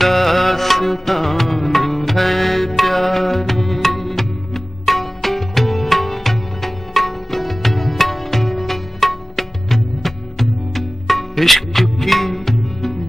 داستان ہے پیاری۔ عشق کی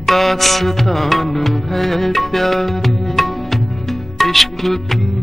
داستان ہے پیاری۔ عشق کی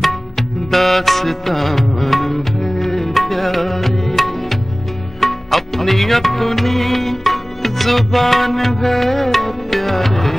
داستان ہے پیاری۔ اپنی اپنی زبان ہے پیارے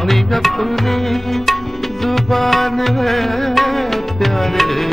اپنی اپنی زبان ہے پیارے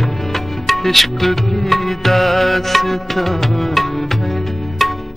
عشق کی داستان ہے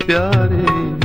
پیارے۔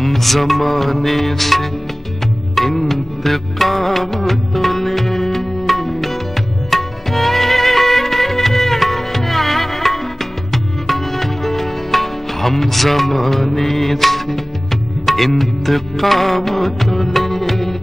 ہم زمانے سے انتقام تو لیں۔ ہم زمانے سے انتقام تو لیں۔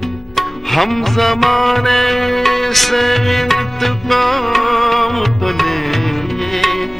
ہم زمانے سے انتقام تو لیں۔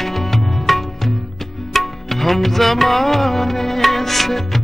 ہم زمانے سے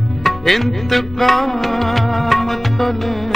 انتقام تو لیں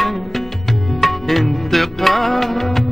انتقام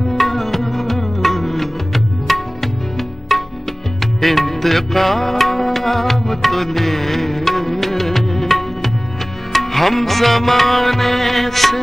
انتقام تو لیں ہم زمانے سے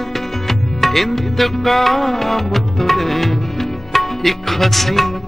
انتقام تو لیں ایک حسین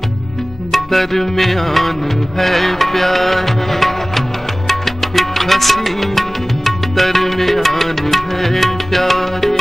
درمیان ہے پیار۔ ایک حسین درمیان ہے پیارے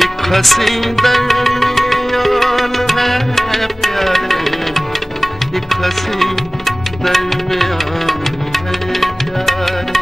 ایک حسین درمیان ہے پیارے ایک حسین درمیان ہے پیارے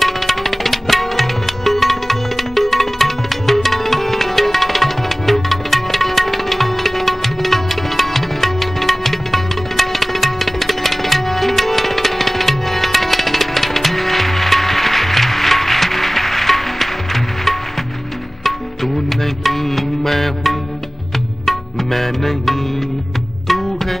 نہیں تو ہے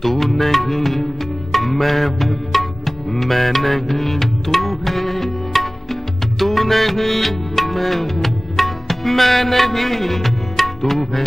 تو نہیں میں ہوں میں نہیں تو ہے تو نہیں میں ہوں میں نہیں تو ہے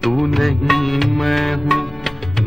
تو نہیں میں ہوں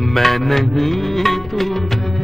میں نہیں تو ہے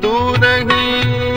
تو نہیں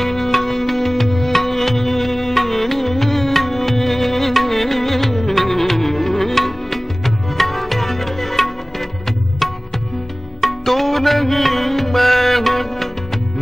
نہیں میں ہوں،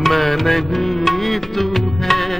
میں نہیں تو ہے۔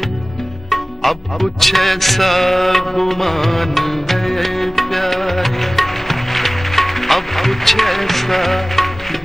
اب کچھ ایسا گمان ہے پیارے اب کچھ ایسا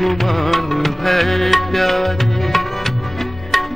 گمان ہے پیارے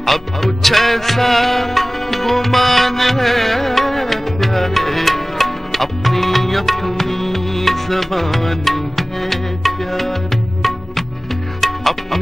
اب کچھ ایسا گمان ہے پیارے اپنی اپنی زبان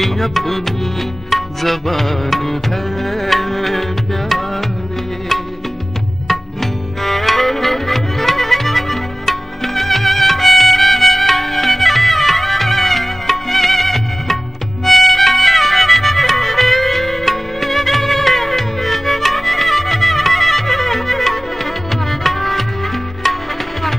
اپنی اپنی زبان ہے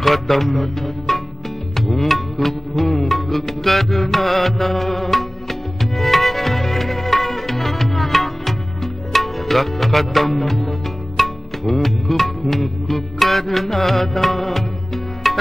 قدم پھونک پھونک کر نادا رہ قدم، پھونک پھونک کر نادا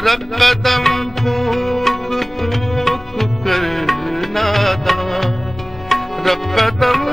رہ قدم، پھونک پھونک کر نادا رہ قدم۔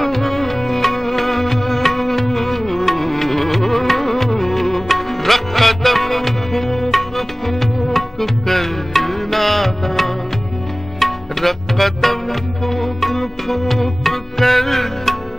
رقدم پھونک پھونک کر نادا رقدم پھونک پھونک کر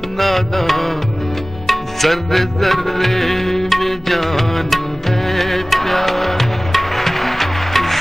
نادا، ذرے ذرے میں جان ہے پیار۔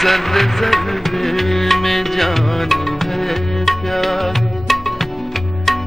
ذرے ذرے میں جان ہے پیار۔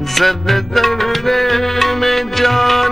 ذرے ذرے میں جان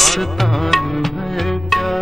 داستان ہے کیا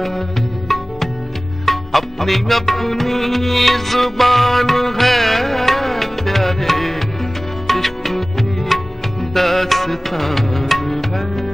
اپنی اپنی زبان ہے پیارے عشق کی داستان ہے۔